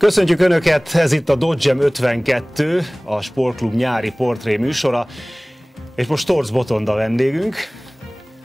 Köszöntjük Önöket, ez itt a Dodgem 52, a Sportklub nyári portré műsora, és most Torz Botonda vendégünk.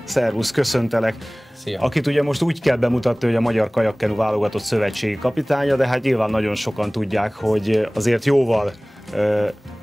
Szervusz, köszöntelek. Szia. Akit ugye most úgy kell bemutatni, hogy a Magyar Kajakkenu válogatott szövetségi kapitánya, de hát nyilván nagyon sokan tudják, hogy azért jóval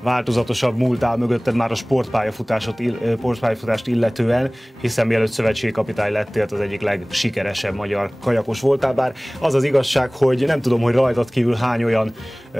változatosabb múlt áll mögötted már a sportpályafutást, sportpályafutást illetően, hiszen mielőtt szövetségi kapitány lettél, az egyik legsikeresebb magyar kajakos voltál, bár az az igazság, hogy nem tudom, hogy rajtad kívül hány olyan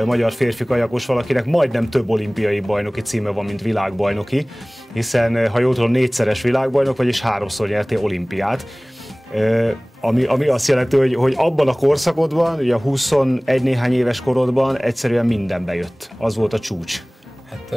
magyar férfi kajakos valakinek majdnem több olimpiai bajnoki címe van, mint világbajnoki, hiszen ha jól tudom, négyszeres világbajnok, vagyis háromszor nyertél olimpiát. Ami, ami azt jelenti, hogy, hogy abban a korszakodban, ugye a 21 néhány éves korodban egyszerűen minden bejött. Az volt a csúcs. Hát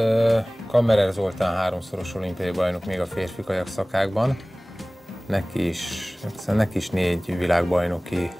Kammerer Zoltán háromszoros olimpiai bajnok még a férfi kajak szakákban. Neki is, hát neki is négy világbajnoki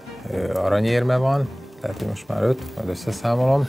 aranyérme van, tehát most már öt, majd összeszámolom.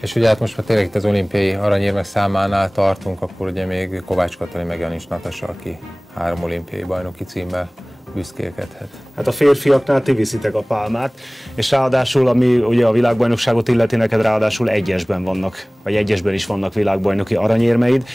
És ugye hát most már tényleg itt az olimpiai aranyérmek számánál tartunk, akkor ugye még Kovács Katalin meg Janis Natasa, aki három olimpiai bajnoki címmel büszkélkedhet. Hát a férfiaknál ti viszitek a pálmát, és ráadásul, ami ugye a világbajnokságot illeti, neked ráadásul egyesben vannak, vagy egyesben is vannak világbajnoki aranyérmeid.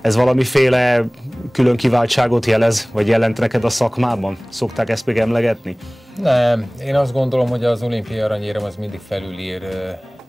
Ez valamiféle külön kiváltságot jelez, vagy jelent neked a szakmában? Szokták ezt még emlegetni? Nem, én azt gondolom, hogy az olimpiai aranyérem az mindig felülír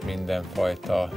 mindenfajta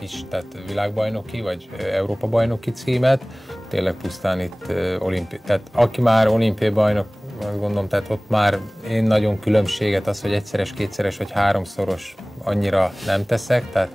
kis, tehát világbajnoki vagy Európa bajnoki címet. Tényleg pusztán itt ö, olimpi, tehát aki már olimpiai bajnok, azt gondolom, tehát ott már én nagyon különbséget az, hogy egyszeres, kétszeres vagy háromszoros annyira nem teszek, tehát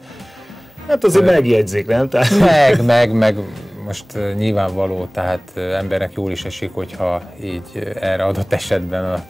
Hát azért megjegyzik, nem? Tehát... meg, meg, meg most ö, nyilvánvaló, tehát ö, embernek jól is esik, hogyha így ö, erre adott esetben a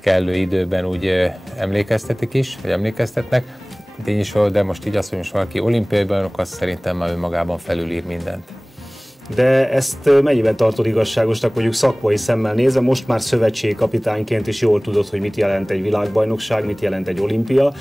kellő időben úgy ö, emlékeztetik is, vagy emlékeztetnek. Tény is, de most így azt, hogy most valaki olimpiai bajnok, az szerintem már önmagában felülír mindent. De ezt mennyiben tartod igazságosnak, mondjuk szakmai szemmel nézve, most már szövetségi kapitányként is jól tudod, hogy mit jelent egy világbajnokság, mit jelent egy olimpia.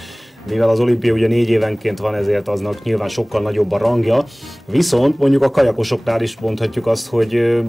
Mivel az olimpia ugye négy évenként van, ezért aznak nyilván sokkal nagyobb a rangja. Viszont mondjuk a kajakosoknál is mondhatjuk azt, hogy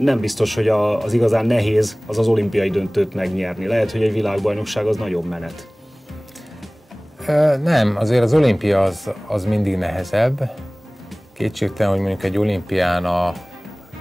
nem biztos, hogy az igazán nehéz az az olimpiai döntőt megnyerni. Lehet, hogy egy világbajnokság az nagyobb menet. Nem, azért az olimpia az, az mindig nehezebb. Kétségtelen, hogy mondjuk egy olimpián a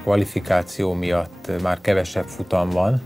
kvalifikáció miatt már kevesebb futam van,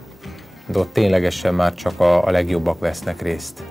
de ott ténylegesen már csak a, a legjobbak vesznek részt.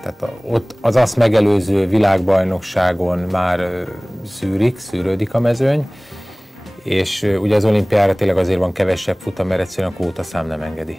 Tehát a, ott az azt megelőző világbajnokságon már szűrik, szűrődik a mezőny, és ugye az olimpiára tényleg azért van kevesebb futam, mert egyszerűen a kvótaszám nem engedi.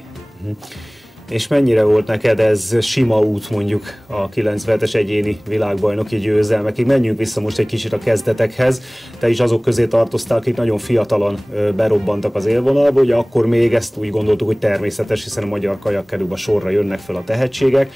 És mennyire volt neked ez sima út mondjuk a 97-es egyéni világbajnoki győzelmekig? Menjünk vissza most egy kicsit a kezdetekhez. Te is azok közé tartoztál, akik nagyon fiatalan berobbantak az élvonalba. Ugye akkor még ezt úgy gondoltuk, hogy természetes, hiszen a magyar kajakkerúba sorra jönnek fel a tehetségek.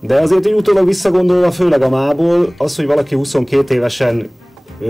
De azért így utólag visszagondolva, főleg a mából, az, hogy valaki 22 évesen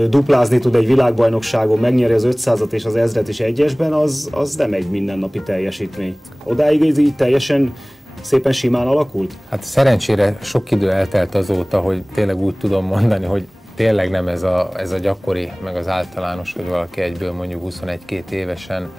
duplázni tud egy világbajnokságon, megnyeri az 500-at és az 1000-et is egyesben, az, az nem egy mindennapi teljesítmény. Odáig ez így teljesen szépen simán alakult? Hát szerencsére sok idő eltelt azóta, hogy tényleg úgy tudom mondani, hogy tényleg nem ez a, ez a gyakori, meg az általános, hogy valaki egyből mondjuk 21-2 évesen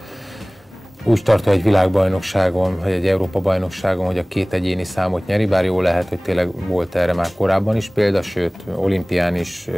úgy tartja egy világbajnokságon, vagy egy Európa-bajnokságon, hogy a két egyéni számot nyeri, bár jó lehet, hogy tényleg volt erre már korábban is példa, sőt, olimpián is,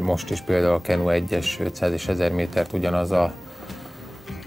most is például a Kenu 1-es 500 és 1000 métert ugyanaz a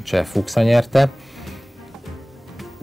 Cseh Fuxa nyerte.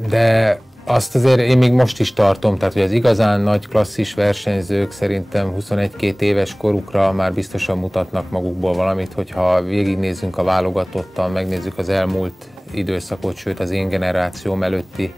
De azt azért én még most is tartom, tehát hogy az igazán nagy klasszis versenyzők szerintem 21-2 éves korukra már biztosan mutatnak magukból valamit, hogyha végignézzünk a válogatottan, megnézzük az elmúlt időszakot, sőt az én generációm előtti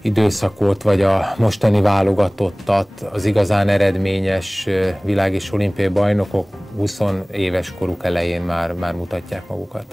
időszakot, vagy a mostani válogatottat, az igazán eredményes világ és olimpiai bajnokok 20 éves koruk elején már, már mutatják magukat.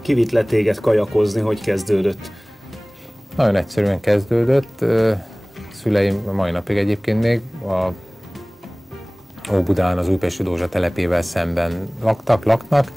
Kivitt le téged kajakozni, hogy kezdődött? Nagyon egyszerűen kezdődött. Szüleim a mai napig egyébként még a Óbudán az Újpesti Dózsa telepével szemben laktak, laknak,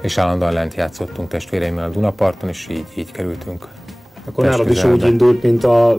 és állandóan lent játszottunk testvéreimmel a Dunaparton, és így, így kerültünk. Akkor nálad is úgy indult, mint a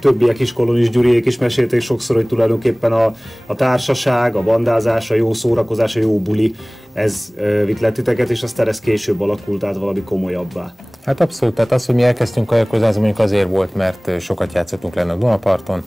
többiek iskolon is, Gyuriék is mesélték sokszor, hogy tulajdonképpen a, a társaság, a bandázás, a jó szórakozás, a jó buli, ez ö, vitt le titeket, és aztán ez később alakult át valami komolyabbá. Hát abszolút, tehát az, hogy mi elkezdtünk kajakozni, az mondjuk azért volt, mert sokat játszottunk lenne a Dunaparton,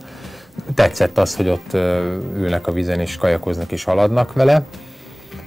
tetszett az, hogy ott ülnek a vízen és kajakoznak és haladnak vele.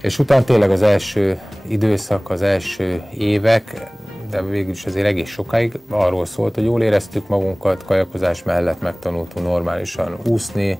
És utána tényleg az első időszak, az első évek, de végül is azért egész sokáig arról szólt, hogy jól éreztük magunkat, kajakozás mellett megtanultunk normálisan úszni,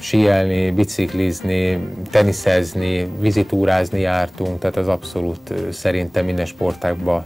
síelni, biciklizni, teniszezni, vizitúrázni jártunk, tehát az abszolút szerintem minden sportágban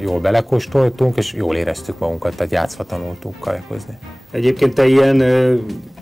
jól belekóstoltunk, és jól éreztük magunkat, tehát játszva tanultunk kajakozni. Egyébként te ilyen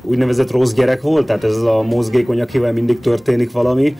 úgynevezett rossz gyerek volt? Tehát ez a mozgékony, akivel mindig történik valami,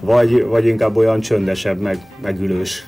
vagy, vagy inkább olyan csöndesebb, meg, megülős?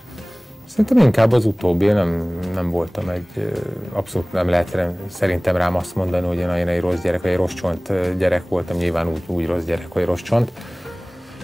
Szerintem inkább az utóbbi, én nem, nem voltam egy, abszolút nem lehet szerintem rám azt mondani, hogy én egy rossz gyerek, vagy egy rossz csont gyerek voltam, nyilván úgy, úgy rossz gyerek, vagy rossz csont.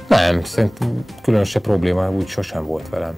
Nem, szerintem különösebb probléma úgy sosem volt velem.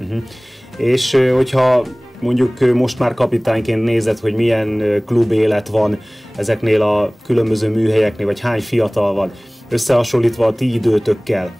Uh-huh. És hogyha mondjuk most már kapitányként nézed, hogy milyen klub élet van ezeknél a különböző műhelyeknél, vagy hány fiatal van, összehasonlítva a ti időtökkel,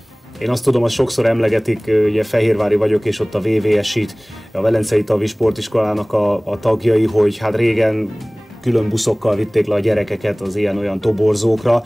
én azt tudom, hogy sokszor emlegetik, ugye Fehérvári vagyok, és ott a VVS-it, a Velencei Tavi Sportiskolának a, a tagjai, hogy hát régen külön buszokkal vitték le a gyerekeket az ilyen-olyan toborzókra,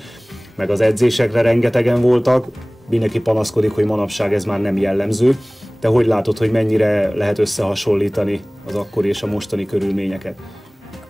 meg az edzésekre rengetegen voltak. Mindenki panaszkodik, hogy manapság ez már nem jellemző. Te hogy látod, hogy mennyire lehet összehasonlítani az akkori és a mostani körülményeket?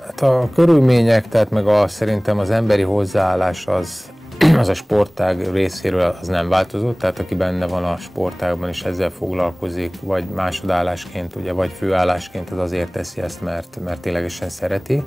Hát a körülmények, tehát meg a, szerintem az emberi hozzáállás az, az a sportág részéről az nem változott, tehát aki benne van a sportágban és ezzel foglalkozik, vagy másodállásként, ugye, vagy főállásként, az azért teszi ezt, mert, mert ténylegesen szereti.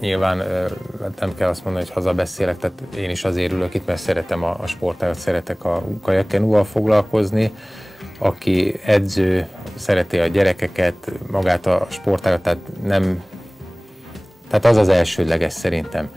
Nyilván hát nem kell azt mondani, hogy hazabeszélek, tehát én is azért ülök itt, mert szeretem a, a sportágat, szeretek a kajakkenúval foglalkozni. Aki edző, szereti a gyerekeket, magát a sportágat, tehát nem, tehát az az elsődleges szerintem.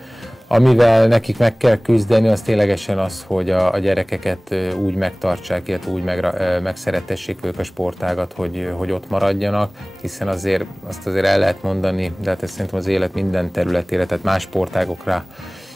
Amivel nekik meg kell küzdeni, az ténylegesen az, hogy a, a gyerekeket úgy megtartsák, illetve úgy meg, megszeretessék ők a sportágat, hogy, hogy ott maradjanak, hiszen azért azt azért el lehet mondani, de hát ez szerintem az élet minden területére, tehát más sportágokra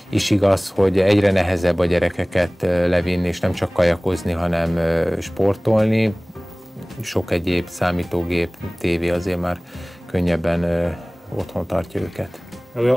is igaz, hogy egyre nehezebb a gyerekeket levinni, és nem csak kajakozni, hanem sportolni. Sok egyéb számítógép, tévé azért már könnyebben otthon tartja őket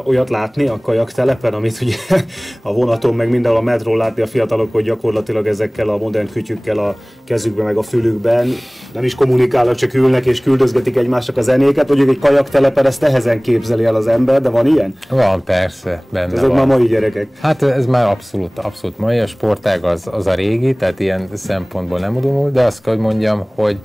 olyat látni a kajaktelepen, amit ugye a vonaton meg mindenhol a metrón látni a fiatalok, hogy gyakorlatilag ezekkel a modern kütyükkel a kezükben meg a fülükben nem is kommunikálnak, csak ülnek és küldözgetik egymásnak a zenéket, hogy egy kajaktelepen ezt nehezen képzeli el az ember, de van ilyen? Van, persze, benne Ezek van. már mai gyerekek. Hát ez már abszolút, abszolút mai, a sportág az, az a régi, tehát ilyen szempontból nem udonul, de azt kell, hogy mondjam, hogy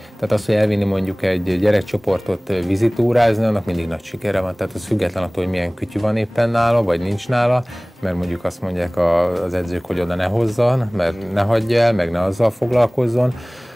tehát az, hogy elvinni mondjuk egy gyerekcsoportot vizitúrázni, annak mindig nagy sikere van, tehát az független attól, hogy milyen kütyű van éppen nála, vagy nincs nála, mert mondjuk azt mondják az edzők, hogy oda ne hozzon, mert ne hagyja el, meg ne azzal foglalkozzon,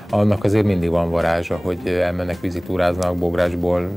annak azért mindig van varázsa, hogy elmennek vizitúráznak, bográsból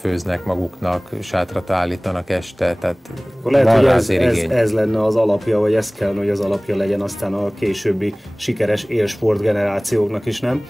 főznek maguknak, sátrat állítanak este, tehát Akkor lehet, hogy ez, ez, ez lenne az alapja, vagy ez kell, hogy az alapja legyen aztán a későbbi sikeres élsport generációknak is, nem?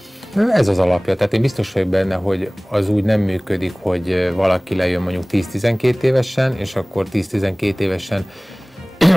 Ez az alapja, tehát én biztos vagyok benne, hogy az úgy nem működik, hogy valaki lejön mondjuk 10-12 évesen, és akkor 10-12 évesen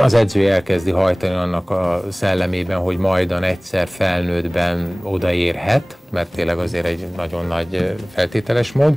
az edző elkezdi hajtani annak a szellemében, hogy majdan egyszer felnőttben odaérhet, mert tényleg azért egy nagyon nagy feltételes mód.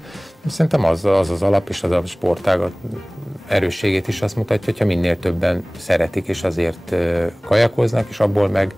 Szerintem az az, az alap, és az a sportágat erősségét is azt mutatja, hogyha minél többen szeretik, és azért kajakoznak, és abból meg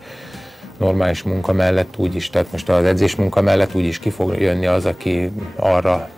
normális munka mellett úgy is, tehát most az edzés munka mellett úgy is ki fog jönni az, aki arra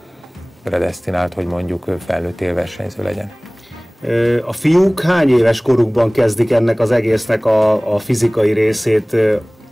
predestinált, hogy mondjuk felnőtt élversenyző legyen. A fiúk hány éves korukban kezdik ennek az egésznek a, a fizikai részét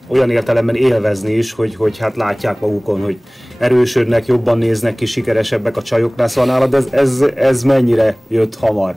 olyan értelemben élvezni is, hogy, hogy hát látják magukon, hogy erősödnek, jobban néznek ki, sikeresebbek a csajoknál, szóval nálad ez, ez, ez mennyire jött hamar?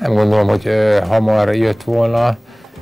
Nem gondolom, hogy ö, hamar jött volna.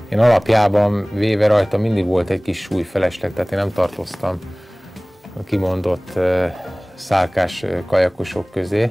Én alapjában véve rajta mindig volt egy kis súlyfelesleg, tehát én nem tartoztam kimondott ö, szálkás kajakosok közé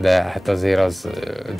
de hát azért az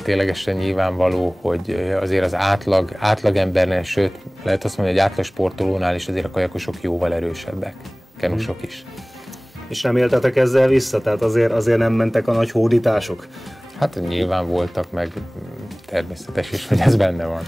ténylegesen nyilvánvaló, hogy azért az átlag, átlagembernél, sőt, lehet azt mondani, hogy egy átlag sportolónál is azért a kajakosok jóval erősebbek, kenusok hmm. is. És nem éltetek ezzel vissza? Tehát azért, azért nem mentek a nagy hódítások? Hát nyilván voltak, meg természetes is, hogy ez benne van.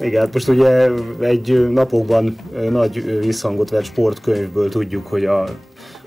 Igen, hát most ugye egy napokban nagy visszhangot vett sportkönyvből tudjuk, hogy a,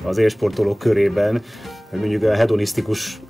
az élsportolók körében hogy mondjuk a hedonisztikus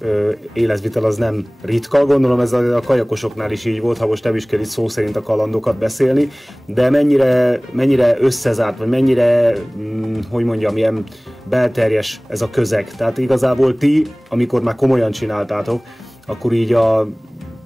életvitel az nem ritka, gondolom ez a, a kajakosoknál is így volt, ha most nem is kell itt szó szerint a kalandokat beszélni, de mennyire, mennyire összezárt, vagy mennyire, hm, hogy mondjam, ilyen belterjes ez a közeg. Tehát igazából ti, amikor már komolyan csináltátok, akkor így a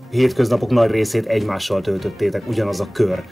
hétköznapok nagy részét egymással töltöttétek, ugyanaz a kör.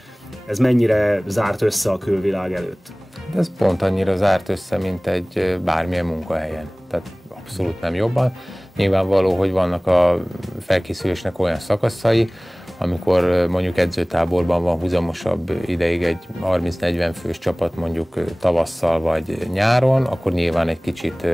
Ez mennyire zárt össze a külvilág előtt? De ez pont annyira zárt össze, mint egy bármilyen munkahelyen. Tehát abszolút nem jobban. Nyilvánvaló, hogy vannak a felkészülésnek olyan szakaszai, amikor mondjuk edzőtáborban van húzamosabb ideig egy 30-40 fős csapat mondjuk tavasszal vagy nyáron, akkor nyilván egy kicsit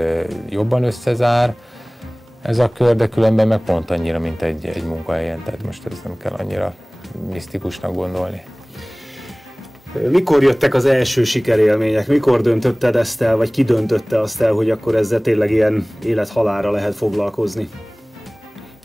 jobban összezár ez a kör, de különben meg pont annyira, mint egy, egy munkahelyen, tehát most ez nem kell annyira misztikusnak gondolni. Mikor jöttek az első sikerélmények? Mikor döntötted ezt el, vagy ki döntötte azt el, hogy akkor ezzel tényleg ilyen élethalára lehet foglalkozni?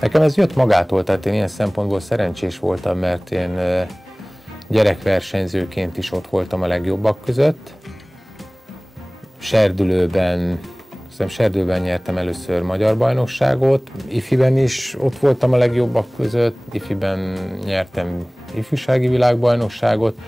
Nekem ez jött magától, tehát én ilyen szempontból szerencsés voltam, mert én gyerekversenyzőként is ott voltam a legjobbak között. Serdülőben, hiszem Serdülőben nyertem először magyar bajnokságot, ifiben is ott voltam a legjobbak között, ifiben nyertem ifjúsági világbajnokságot,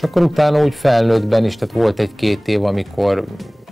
és akkor utána úgy felnőttben is, tehát volt egy-két év, amikor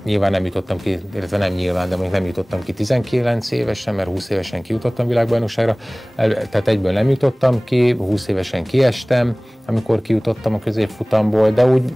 nyilván nem jutottam ki, illetve nem nyilván, de mondjuk nem jutottam ki 19 évesen, mert 20 évesen kijutottam világbajnokságra, tehát egyből nem jutottam ki, 20 évesen kiestem, amikor kijutottam a középfutamból, de úgy,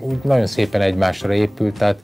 úgy nagyon szépen egymásra épült, tehát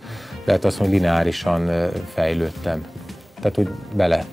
lehet azt mondani, lineárisan fejlődtem. Tehát úgy bele.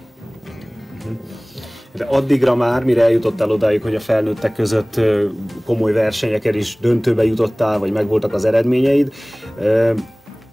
De addigra már, mire eljutottál odáig, hogy a felnőttek között komoly versenyeken is döntőbe jutottál, vagy megvoltak az eredményeid,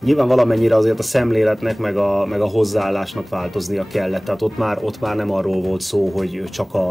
nyilván valamennyire azért a szemléletnek, meg a, meg a hozzáállásnak változnia kellett. Tehát ott már, ott már nem arról volt szó, hogy csak a,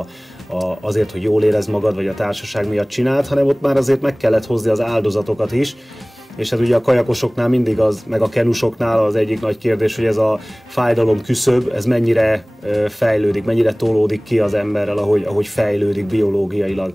a, azért, hogy jól érez magad, vagy a társaság miatt csinált, hanem ott már azért meg kellett hozni az áldozatokat is, és hát ugye a kajakosoknál mindig az, meg a kenusoknál az egyik nagy kérdés, hogy ez a fájdalom küszöb, ez mennyire fejlődik, mennyire tolódik ki az emberrel, ahogy, ahogy fejlődik biológiailag.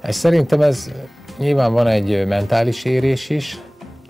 Ez szerintem ez nyilván van egy mentális érés is,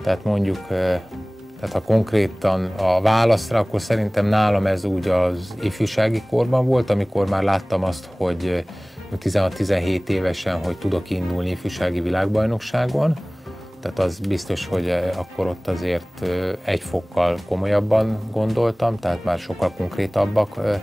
tehát mondjuk tehát ha konkrétan a válaszra, akkor szerintem nálam ez úgy az ifjúsági korban volt, amikor már láttam azt, hogy 16-17 évesen, hogy tudok indulni ifjúsági világbajnokságon, tehát az biztos, hogy eh, akkor ott azért eh, egy fokkal komolyabban gondoltam, tehát már sokkal konkrétabbak eh,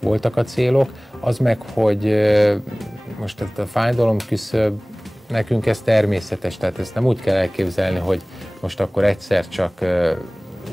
voltak a célok. Az meg, hogy most a fájdalom küszöb, nekünk ez természetes, tehát ezt nem úgy kell elképzelni, hogy most akkor egyszer csak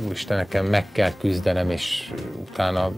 úristen, nekem meg kell küzdenem, és utána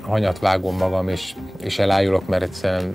hanyat vágom magam, és, és elájulok, mert egyszerűen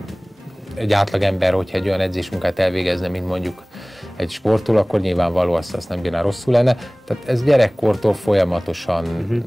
egy átlag ember, hogyha egy olyan edzésmunkát elvégezne, mint mondjuk egy sportol, akkor nyilvánvaló azt, azt nem bírná rosszul lenne. Tehát ez gyerekkortól folyamatosan uh-huh.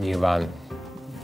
nyilván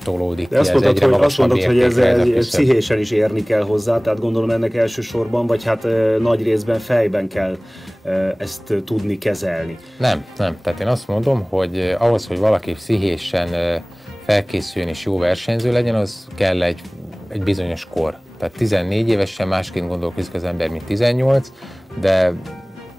tolódik De azt mondod, hogy, azt mondod, hogy ez egy, pszichésen is érni kell hozzá, tehát gondolom ennek elsősorban, vagy hát e, nagy részben fejben kell e, ezt tudni kezelni. Nem, nem. Tehát én azt mondom, hogy eh, ahhoz, hogy valaki pszichésen e, felkészüljön és jó versenyző legyen, az kell egy, egy bizonyos kor. Tehát 14 évesen másként gondolkozik az ember, mint 18, de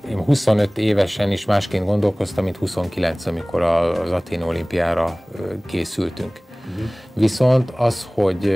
én 25 évesen is másként gondolkoztam, mint 29, amikor az Atén olimpiára készültünk. Uh-huh. Viszont az, hogy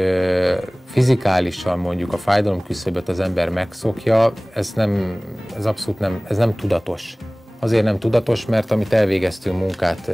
fizikálisan mondjuk a fájdalom küszöböt az ember megszokja, ez, nem, ez abszolút nem, ez nem tudatos. Azért nem tudatos, mert amit elvégeztünk munkát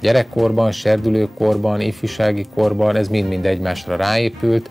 gyerekkorban, serdülőkorban, ifjúsági korban, ez mind-mind egymásra ráépült,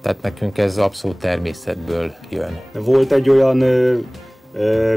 tehát nekünk ez abszolút természetből jön. Volt egy olyan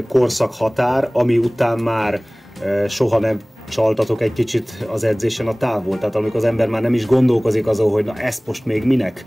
korszak határ, ami után már soha nem csaltatok egy kicsit az edzésen a távol. Tehát amikor az ember már nem is gondolkozik azon, hogy na ezt most még minek,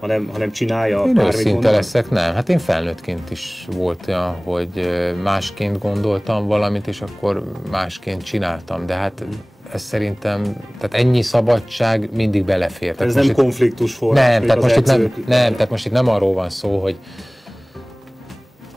hanem, hanem csinálja én őszinte leszek, nem. Hát én felnőttként is volt olyan, hogy másként gondoltam valamit, és akkor másként csináltam. De hát ez szerintem, tehát ennyi szabadság mindig belefér. Tehát ez nem itt, konfliktus forrás. Nem, tehát most itt nem, nem, tehát most itt nem arról van szó, hogy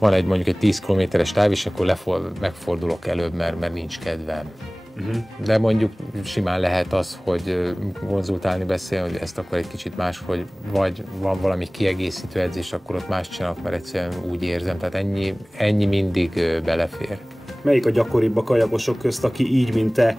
van egy mondjuk egy 10 kilométeres táv, és akkor lefor, megfordulok előbb, mert, mert nincs kedvem. Uh-huh. De mondjuk simán lehet az, hogy konzultálni, beszélni, hogy ezt akkor egy kicsit más, hogy vagy van valami kiegészítő edzés, akkor ott más csinálok, mert egyszerűen úgy érzem. Tehát ennyi, ennyi mindig belefér. Melyik a gyakoribb a kajakosok közt, aki így, mint te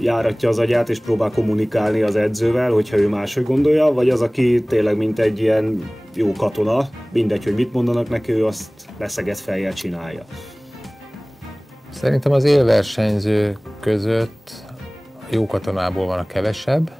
járatja az agyát és próbál kommunikálni az edzővel, hogyha ő máshogy gondolja, vagy az, aki tényleg mint egy ilyen jó katona, mindegy, hogy mit mondanak neki, ő azt leszeget fejjel csinálja. Szerintem az élversenyző között jó katonából van a kevesebb,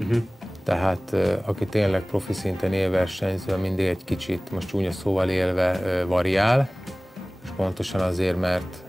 uh-huh. tehát aki tényleg profi szinten élversenyző, mindig egy kicsit, most csúnya szóval élve variál, és pontosan azért, mert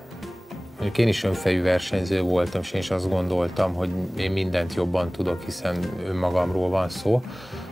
mondjuk én is önfejű versenyző voltam, és én is azt gondoltam, hogy én mindent jobban tudok, hiszen önmagamról van szó,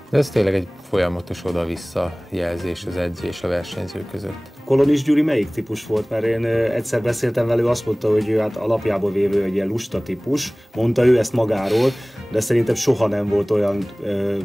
de ez tényleg egy folyamatos oda-vissza jelzés az edzés a versenyző között. Kolonis Gyuri melyik típus volt? Mert én egyszer beszéltem vele, azt mondta, hogy ő hát alapjából vévő egy ilyen lusta típus, mondta ő ezt magáról, de szerintem soha nem volt olyan ö,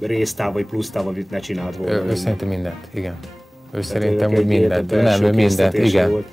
résztáv vagy plusztáv, amit ne csinált volna. Ő, ő szerintem mindent, igen. Ő Tehát szerintem, hogy mindent, nem, ő mindent, igen. Volt.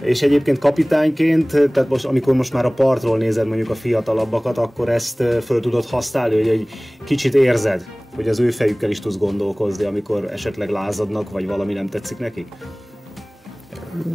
És egyébként kapitányként, tehát most, amikor most már a partról nézed mondjuk a fiatalabbakat, akkor ezt föl tudod használni, hogy egy kicsit érzed, hogy az ő fejükkel is tudsz gondolkozni, amikor esetleg lázadnak, vagy valami nem tetszik nekik?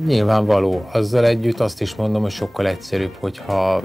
Nyilvánvaló. Azzal együtt azt is mondom, hogy sokkal egyszerűbb, hogyha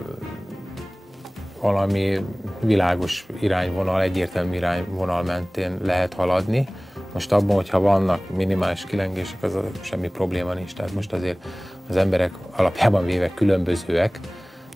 valami világos irányvonal, egyértelmű irányvonal mentén lehet haladni. Most abban, hogyha vannak minimális kilengések, az semmi probléma nincs. Tehát most azért az emberek alapjában véve különbözőek,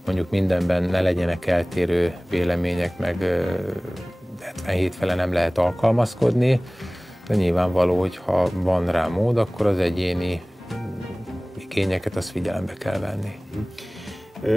mondjuk mindenben ne legyenek eltérő vélemények, meg 77 fele nem lehet alkalmazkodni, de nyilvánvaló, hogy ha van rá mód, akkor az egyéni igényeket azt figyelembe kell venni.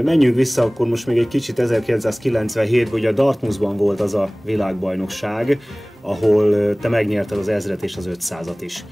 Menjünk vissza akkor most még egy kicsit 1997-ben, ugye a Dartmouthban volt az a világbajnokság, ahol te megnyerted az ezret és az 500-at is.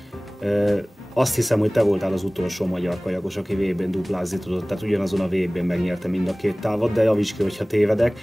Azt hiszem, hogy te voltál az utolsó magyar kajakos, aki VB-n duplázni tudott, tehát ugyanazon a VB-n megnyerte mind a két távot, de javíts ki, hogyha tévedek.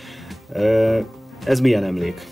Ez milyen emlék?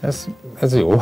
Ez, ez jó.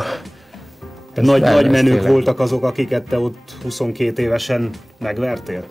Ez nagy, nagy menők tényleg. voltak azok, akiket te ott 22 évesen megvertél?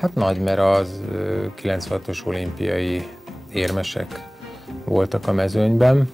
Hát nagy, mert az 96-os olimpiai érmesek voltak a mezőnyben.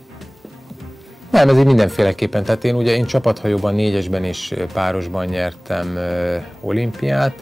Nem, ez így mindenféleképpen. Tehát én ugye én csapathajóban, négyesben és párosban nyertem olimpiát,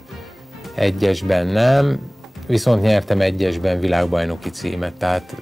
egyesben nem, viszont nyertem egyesben világbajnoki címet, tehát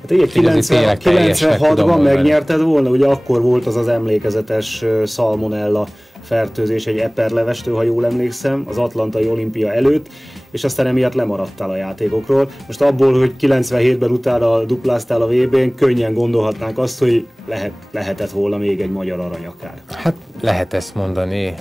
Hát ugye 90, 96-ban megnyerted volna, ugye akkor volt az az emlékezetes Salmonella fertőzés egy eperlevestől, ha jól emlékszem, az Atlantai olimpia előtt, és aztán emiatt lemaradtál a játékokról. Most abból, hogy 97-ben utána dupláztál a VB-n, könnyen gondolhatnánk azt, hogy lehet, lehetett volna még egy magyar arany akár. Hát lehet ezt mondani.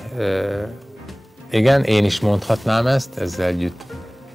igen, én is mondhatnám ezt, ezzel együtt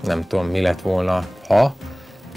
nem tudom, mi lett volna, ha,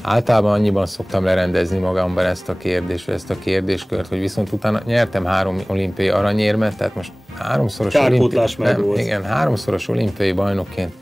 Általában annyiban szoktam lerendezni magamban ezt a kérdést, ezt a kérdéskört, hogy viszont utána nyertem három olimpiai aranyérmet, tehát most háromszoros, olimpi... nem, igen, háromszoros olimpiai bajnokként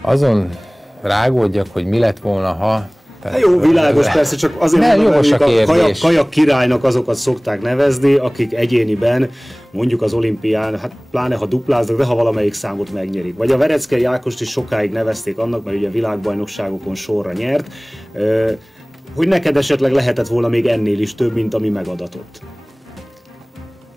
azon rágódjak, hogy mi lett volna, ha tehát, jó, világos, le. persze, csak azért nem, mondom, a, a kajak, kajak királynak azokat szokták nevezni, akik egyéniben mondjuk az olimpián, hát pláne ha dupláznak, de ha valamelyik számot megnyerik. Vagy a Vereckei Ákost is sokáig nevezték annak, mert ugye a világbajnokságokon sorra nyert, hogy neked esetleg lehetett volna még ennél is több, mint ami megadatott.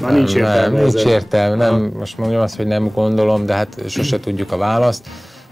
Már nincs értelme. Nem, nincs értelme, nem, most mondjam azt, hogy nem gondolom, de hát sose tudjuk a választ.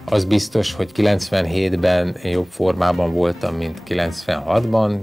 Az biztos, hogy 97-ben én jobb formában voltam, mint 96-ban.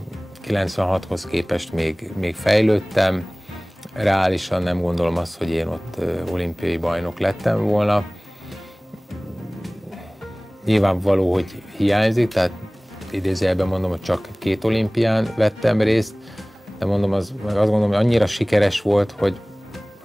96-hoz képest még, még fejlődtem. Reálisan nem gondolom azt, hogy én ott olimpiai bajnok lettem volna. Nyilvánvaló, hogy hiányzik, tehát idézőjelben mondom, hogy csak két olimpián vettem részt, de mondom, az, meg azt gondolom, hogy annyira sikeres volt, hogy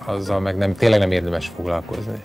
azzal meg nem, tényleg nem érdemes foglalkozni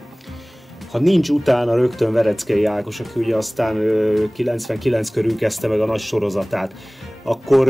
ha nincs utána rögtön Vereckei Ákos, aki ugye aztán 99 körül kezdte meg a nagy sorozatát, akkor,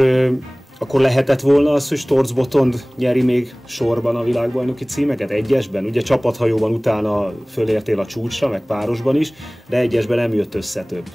akkor lehetett volna az, hogy Storz Botond nyeri még sorban a világbajnoki címeket egyesben? Ugye csapathajóban utána fölértél a csúcsra, meg párosban is, de egyesben nem jött össze több.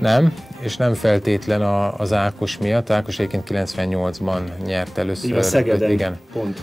Nem, és nem feltétlen az Ákos miatt. Ákos egyébként 98-ban nyert először. Igen, Szegeden, igen. pont.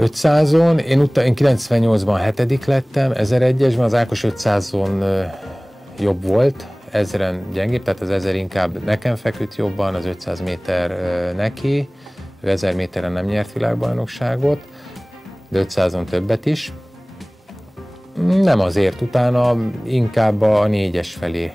500-on, én, utána, én 98-ban hetedik lettem, 1001-esben, az Ákos 500-on jobb volt, ezeren gyengébb, tehát az 1000 inkább nekem feküdt jobban, az 500 méter neki, ő 1000 méteren nem nyert világbajnokságot, de 500-on többet is. Nem azért, utána inkább a négyes felé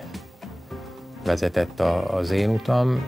vezetett a, az én utam.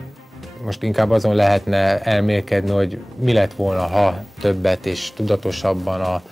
Most inkább azon lehetne elmélkedni, hogy mi lett volna, ha többet és tudatosabban a,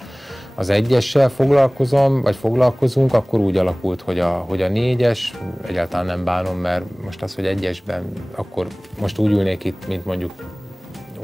az egyessel foglalkozom, vagy foglalkozunk, akkor úgy alakult, hogy a, hogy a négyes, egyáltalán nem bánom, mert most az, hogy egyesben, akkor most úgy ülnék itt, mint mondjuk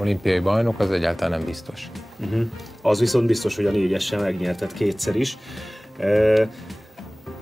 olimpiai bajnok, az egyáltalán nem biztos. Uh-huh. Az viszont biztos, hogy a négyessel megnyerted kétszer is.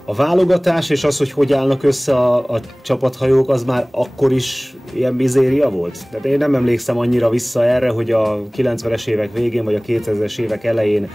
A válogatás és az, hogy hogy állnak össze a, a csapathajók, az már akkor is ilyen mizéria volt? Tehát én nem emlékszem annyira vissza erre, hogy a 90-es évek végén vagy a 2000-es évek elején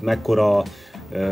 mekkora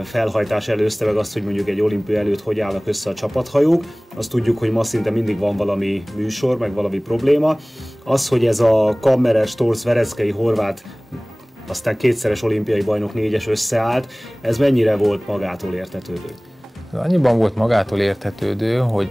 felhajtás előzte meg azt, hogy mondjuk egy olimpia előtt hogy állnak össze a csapathajók. Azt tudjuk, hogy ma szinte mindig van valami műsor, meg valami probléma. Az, hogy ez a Kammerer, Storz, Vereckei, Horvát aztán kétszeres olimpiai bajnok négyes összeállt, ez mennyire volt magától értetődő? Annyiban volt magától érthetődő, hogy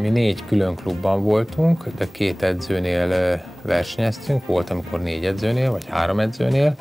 mi négy külön klubban voltunk, de két edzőnél versenyeztünk, volt amikor négy edzőnél, vagy három edzőnél,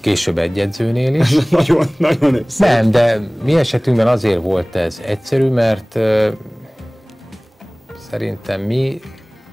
később egy edzőnél is. nagyon, nagyon Nem, de mi esetünkben azért volt ez egyszerű, mert szerintem mi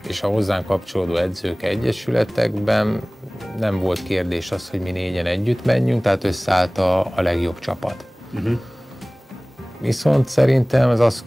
és a hozzánk kapcsolódó edzők egyesületekben nem volt kérdés az, hogy mi négyen együtt menjünk, tehát összeállt a, a legjobb csapat. Uh-huh. Viszont szerintem ez az,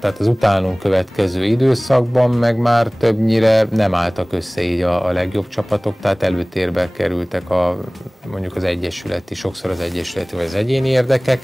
tehát az utánunk következő időszakban meg már többnyire nem álltak össze így a, a legjobb csapatok, tehát előtérbe kerültek a, mondjuk az egyesületi, sokszor az egyesületi vagy az egyéni érdekek.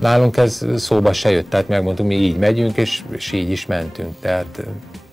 Nálunk ez szóba se jött, tehát megmondtuk, mi így megyünk, és, és így is mentünk. Tehát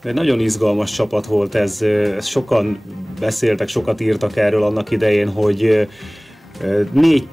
egy nagyon izgalmas csapat volt ez, ez sokan beszéltek, sokat írtak erről annak idején, hogy négy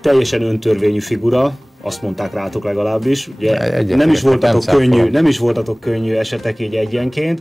teljesen öntörvényű figura, azt mondták rátok legalábbis. Ugye nem is voltatok nem könnyű, nem is voltatok könnyű esetek így egyenként.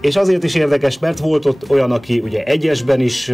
És azért is érdekes, mert volt ott olyan, aki ugye egyesben is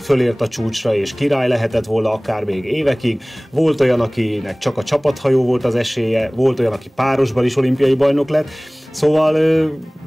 fölért a csúcsra, és király lehetett volna akár még évekig. Volt olyan, akinek csak a csapathajó volt az esélye, volt olyan, aki párosban is olimpiai bajnok lett. Szóval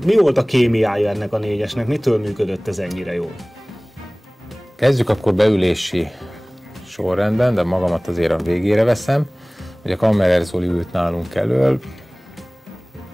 mi volt a kémiája ennek a négyesnek? Mitől működött ez ennyire jól? Kezdjük akkor beülési sorrendben, de magamat azért a végére veszem. Ugye Kammerer Zoli ült nálunk elől,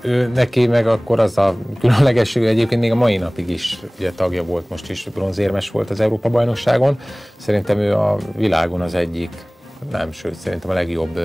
ő, neki meg akkor az a különleges, ő egyébként még a mai napig is ugye tagja volt, most is bronzérmes volt az Európa bajnokságon. Szerintem ő a világon az egyik, nem, sőt, szerintem a legjobb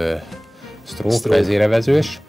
stroke, vezérevezős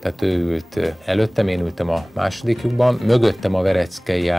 tehát ő ült előttem, én ültem a másodikjukban, mögöttem a Vereckei.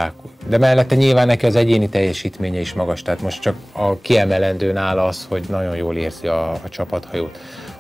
De mellette nyilván neki az egyéni teljesítménye is magas, tehát most csak a kiemelendő nála az, hogy nagyon jól érzi a, a csapathajót.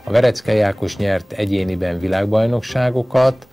A Vereckei Ákos nyert egyéniben világbajnokságokat,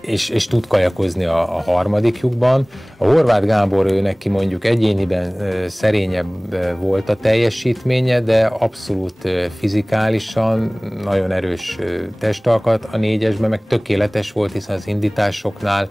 és, és tud kajakozni a, a harmadikjukban. A Horváth Gábor ő neki mondjuk egyéniben szerényebb volt a teljesítménye, de abszolút fizikálisan nagyon erős testalkat a négyesben, meg tökéletes volt, hiszen az indításoknál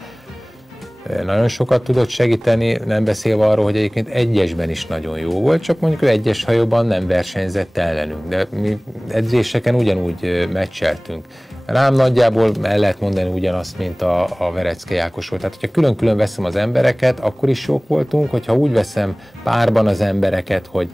nagyon sokat tudott segíteni, nem beszélve arról, hogy egyébként egyesben is nagyon jó volt, csak mondjuk ő egyes hajóban nem versenyzett ellenünk, de mi edzéseken ugyanúgy meccseltünk. Rám nagyjából el lehet mondani ugyanazt, mint a, a Verecke Jákos volt. Tehát, hogyha külön-külön veszem az embereket, akkor is sok voltunk, hogyha úgy veszem párban az embereket, hogy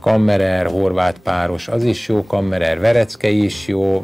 Kammerer, Horváth páros, az is jó, Kammerer, Verecke is jó,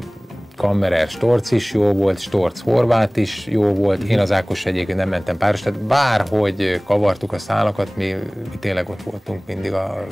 Kammerer, Storc is jó volt, Storc, Horváth is jó volt, én az Ákos egyébként nem mentem páros, tehát bárhogy kavartuk a szálakat, mi, mi tényleg ott voltunk mindig a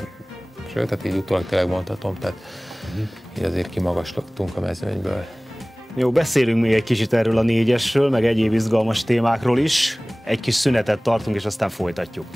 sőt, tehát így utólag tényleg mondhatom, tehát így azért kimagaslottunk a mezőnyből. Jó, beszélünk még egy kicsit erről a négyesről, meg egyéb izgalmas témákról is. Egy kis szünetet tartunk, és aztán folytatjuk.